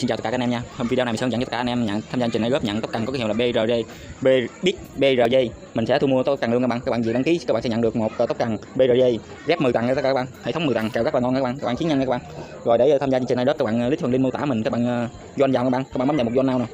Xin chào tất cả các anh em nha. Hôm video này mình sẽ hướng dẫn cho tất cả anh em nhận tham gia chương trình này góp nhận tốc cần có cái hiệu là BRD B Big BRD. Mình sẽ thu mua tốc cần luôn các bạn. Các bạn vừa đăng ký, các bạn sẽ nhận được một tóc tốc cần BRD ghép 10 tầng nha các bạn. Hệ thống 10 tầng, kẹo rất là ngon các bạn. Các bạn chiến nhân nha các bạn. Rồi để ờ, tham gia chương trình này đó các bạn ờ, click phần link mô tả mình, các bạn ờ, join vào các bạn. Các bạn bấm vào một join nào nè.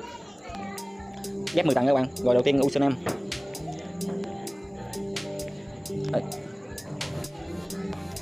ghép 10 tầng các bạn. Rồi đầu tiên username. Đấy.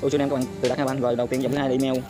Các bạn tự đặt các bạn. Rồi đầu tiên dòng thứ hai là email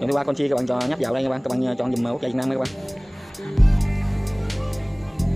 dòng thứ ba con chia các bạn cho nhấp vào đây các bạn. Các bạn ờ, chọn dùm ờ, quốc gia Việt Nam các bạn.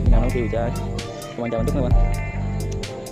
Việt Nam nó kêu chơi. Các bạn chọn trước các bạn.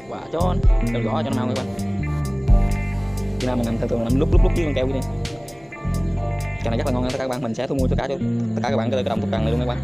Quả chón đừng gõ cho nó mau các bạn. Việt Nam mình làm thường thường làm lúc lúc lúc với con keo đi. Cái này rất là ngon tất cả các bạn. Mình sẽ thu mua cho cả cho tất cả các bạn cái đồng tốc cần này luôn các bạn.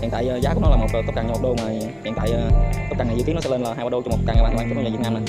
Hiện tại ờ, giá của nó là một tốc cần một đô mà hiện tại ờ, cần này dự kiến nó sẽ lên là hai ba đô cho một cần các bạn. Các bạn chúng là Việt Nam này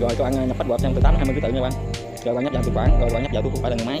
rồi các bạn nhập nhập password trong từ 8 20 ký tự nha các bạn rồi bạn nhấp vào tài khoản rồi bạn nhấp vào tôi phải là người máy.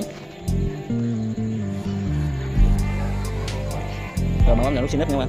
Rồi bạn bấm vào nút xin nha bạn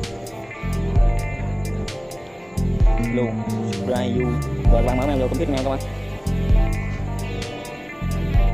luôn, subscribe you rồi bạn mở mail vô cũng biết mail các bạn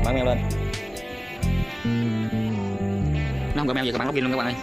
mở mail lên. Nó không có mail gì, các bạn login luôn các bạn ơi.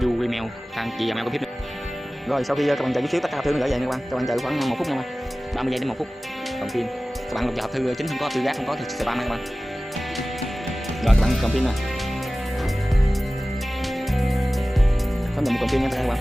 Du email thằng chị và mail có rồi, sau khi ờ, các bạn chờ chút xíu, tất cả thứ nó gửi về nha các bạn. Các bạn chờ khoảng ờ, một phút nha các bạn 30 giây đến một phút. Còn phim các bạn lục vào thư chính không có thư gác không có thì spam các bạn rồi các bạn cầm phim nè. Có một cầm pin nha các bạn.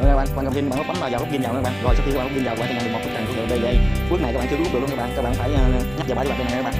Rồi các bạn quan cầm pin bạn bấm vào vào pin vào các bạn. Rồi sau khi các bạn pin vào các bạn nhận được một cái cần của đây đây bước này các bạn chưa rút được luôn các bạn. Các bạn phải ờ, uh, nhấp vào các bạn này các bạn.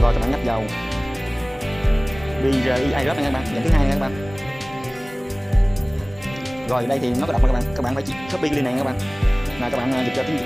Rồi các bạn nhấp vào BGI iRub nha các bạn. Nhận thứ hai nha các bạn rồi đây thì nó có đọc các bạn. Các bạn phải copy liên link này các bạn. Là các bạn à, dịch cho tiếng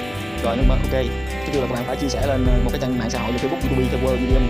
rồi nó ok. Cái kêu là các bạn phải chia sẻ lên à, một cái trang mạng xã hội như facebook youtube Twitter, medium.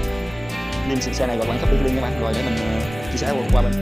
Link xe này và các bạn copy link các bạn. Rồi để mình à, chia sẻ qua bên.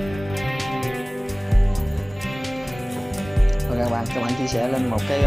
Rồi các bạn các bạn chia sẻ lên một cái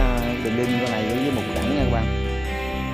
đường link cái này với một cảnh nha các bạn.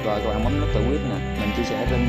Rồi các bạn bấm nút tự quyết nè. Mình chia sẻ trên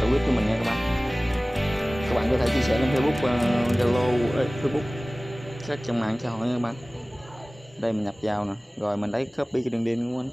tự quyết của mình nha các bạn. Các bạn có thể chia sẻ lên facebook zalo uh, facebook các trang mạng xã hội nha các bạn đây mình nhập vào nè. Rồi mình lấy copy cái đường link của anh.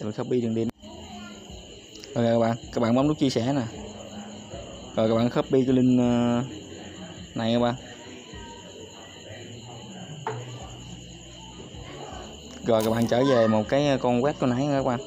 Mình copy đường link rồi các bạn các bạn bấm nút chia sẻ nè. Rồi các bạn copy cái link ờ, này các bạn. Rồi các bạn trở về một cái ờ, con web của nãy các bạn.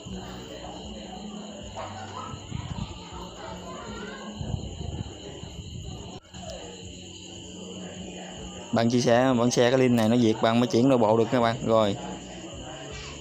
Bạn chia sẻ, bạn share cái link này, nó việc bạn mới chuyển nội bộ được các bạn. Rồi.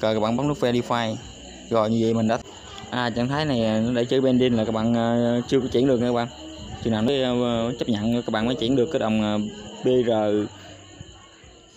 Rồi, các bạn bấm nút verify. Rồi, như vậy mình đã à trạng thái này à, nó để chữ pending là các bạn à, chưa có chuyển được nha các bạn. Chừng nào nó à, chấp nhận, các bạn mới chuyển được cái đồng BR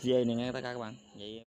này nha tất cả các bạn. Vậy